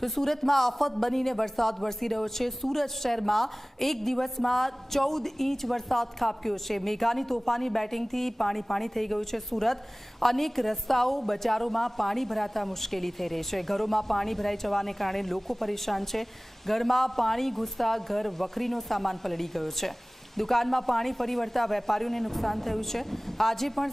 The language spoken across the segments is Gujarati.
તો સુરતમાં આફત બનીને વરસાદ વરસી રહ્યો છે. સુરત શહેરમાં એક દિવસમાં ચૌદ ઇંચ વરસાદ ખાબક્યો છે. મેઘાની તોફાની બેટિંગથી પાણી પાણી થઈ ગયું છે સુરત. અનેક રસ્તાઓ, બજારોમાં પાણી ભરાતા મુશ્કેલી થઈ રહી છે. ઘરોમાં પાણી ભરાઈ જવાને કારણે લોકો પરેશાન છે. ઘરમાં પાણી ઘૂસતા ઘર વખરીનો સામાન પલળી ગયો છે. દુકાનમાં પાણી ફરી વળતા વેપારીઓને નુકસાન થયું છે. આજે પણ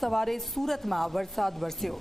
સવારે સુરતમાં વરસાદ વરસ્યો.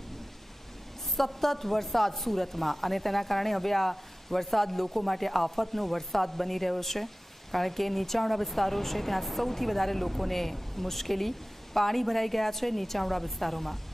સતત વરસાદ સુરતમાં અને તેના કારણે હવે આ વરસાદ લોકો માટે આફતનો વરસાદ બની રહ્યો છે. કારણ કે નીચાણવાળા વિસ્તારો છે, ત્યાં સૌથી વધારે લોકોને મુશ્કેલી પાણી ભરાઈ ગયા છે નીચાણવાળા વિસ્તારોમાં.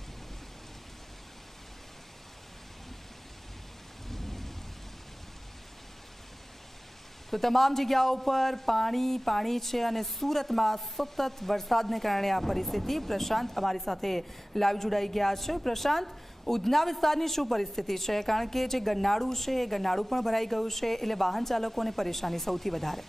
તો તમામ જગ્યાઓ પર પાણી પાણી છે અને સુરતમાં સતત વરસાદને કારણે આ પરિસ્થિતિ પ્રશાંત અમારી સાથે લાઈવ જોડાઈ ગયા છે. પ્રશાંત, ઉધના વિસ્તારની શું પરિસ્થિતિ છે? કારણ કે જે ગન્નાળું છે, એ ગન્નાળું પણ ભરાઈ ગયું છે, એટલે વાહન ચાલકોને પરેશાની સૌથી વધારે.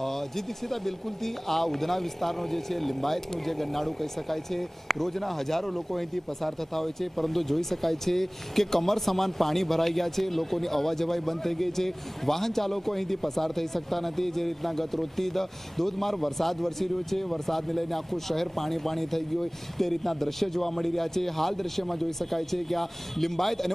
જી દીક્ષિતા બિલકુલથી આ ઉધના વિસ્તારનો જે છે, લિંબાયતનું જે ગન્નાળું કહી શકાય છે, રોજના હજારો લોકો અહીંથી પસાર થતા હોય છે, પરંતુ જોઈ શકાય છે કે કમર સમાન પાણી ભરાઈ ગયા છે, લોકોની અવાજવાઈ બંધ થઈ ગઈ છે, વાહન ચાલકો અહીંથી પસાર થઈ શકતા નથી, જે રીતના ગત રોજથી ધોધમાર વરસાદ વરસી રહ્યો છે, વરસાદને લઈને આખું શહેર પાણી પાણી થઈ ગયું હોય, તે રીતના દ્રશ્ય જોવા મળી રહ્યા છે. હાલ દ્રશ્યમાં જોઈ શકાય છે કે આ લિંબાયત અને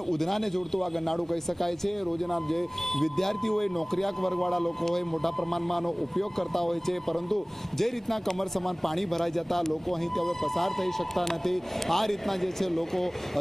ઉધનાને જોડતું આ ગન્નાળું કહી શકાય છે. રોજના જે વિદ્યાર્થીઓ હોય, નોકરિયાત વર્ગવાળા લોકો હોય, મોટા પ્રમાણમાં ઉપયોગ કરતા હોય છે. પરંતુ જે રીતના કમર સમાન પાણી ભરાઈ જતા લોકો અહીંથી હવે પસાર થઈ શકતા નથી. આ રીતના જે છે લોકો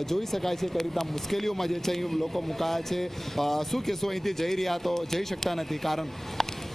જોઈ શકાય છે કઈ રીતના મુશ્કેલીઓમાં જે છે અહીં લોકો મુકાયા છે. શું કહેશો અહીંથી જઈ રહ્યા તો જઈ શકતા નથી? કારણ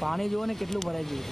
પાણી જુઓ ને કેટલું ભરાઈ ગયું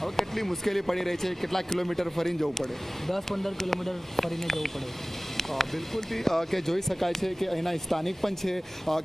હવે કેટલી મુશ્કેલી પડી રહી છે. કેટલા કિલોમીટર ફરીને જવું પડે? દસ પંદર કિલોમીટર ફરીને જવું પડે. બિલકુલથી કે જોઈ શકાય છે કે અહીંના સ્થાનિક પણ છે.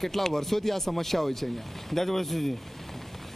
કેટલા વર્ષોથી આ સમસ્યા હોય છે અહીંયા? દસ વર્ષ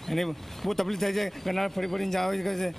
એને બહુ તકલીફ થાય છે ગનાર ફરી ફરીને જાવ છે.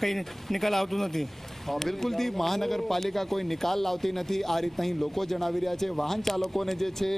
કંઈ નિકાલ આવતું નથી. બિલકુલથી મહાનગરપાલિકા કોઈ નિકાલ લાવતી નથી. આ રીતના અહીં લોકો જણાવી રહ્યા છે. વાહન ચાલકોને જે છે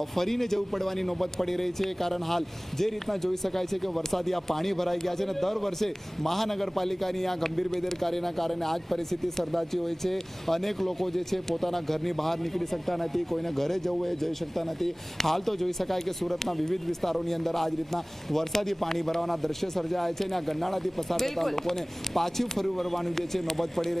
ફરીને જવું પડવાની નોબત પડી રહી છે. કારણ હાલ જે રીતના જોઈ શકાય છે કે વરસાદી આ પાણી ભરાઈ ગયા છે અને દર વર્ષે મહાનગરપાલિકાની આ ગંભીર બેદરકારીના કારણે આ જ પરિસ્થિતિ સર્જાતી હોય છે. અનેક લોકો જે છે પોતાના ઘરની બહાર નીકળી શકતા નથી કોઈને ઘરે જવું એ જઈ શકતા નથી. હાલ તો જોઈ શકાય કે સુરતના વિવિધ વિસ્તારોની અંદર આ જ રીતના વરસાદી પાણી ભરાવાના દ્રશ્ય સર્જાયા છે અને આ ગન્નાળાથી પસાર થતા લોકોને પાછી ફરી વળવાનું જે છે નોબત પડી રહી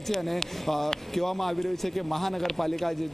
છે અને કહેવામાં આવી રહ્યું છે કે મહાનગરપાલિકા જે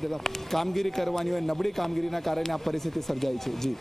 કામગીરી કરવાની હોય, નબળી કામગીરીના કારણે આ પરિસ્થિતિ સર્જાઈ છે. જી.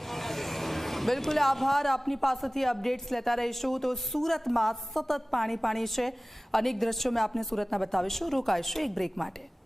બિલકુલ આભાર. આપની પાસેથી અપડેટ્સ લેતા રહીશું. તો સુરતમાં સતત પાણી પાણી છે. અનેક દ્રશ્યો મેં આપને સુરતના બતાવીશું. રોકાઈશું એક બ્રેક માટે.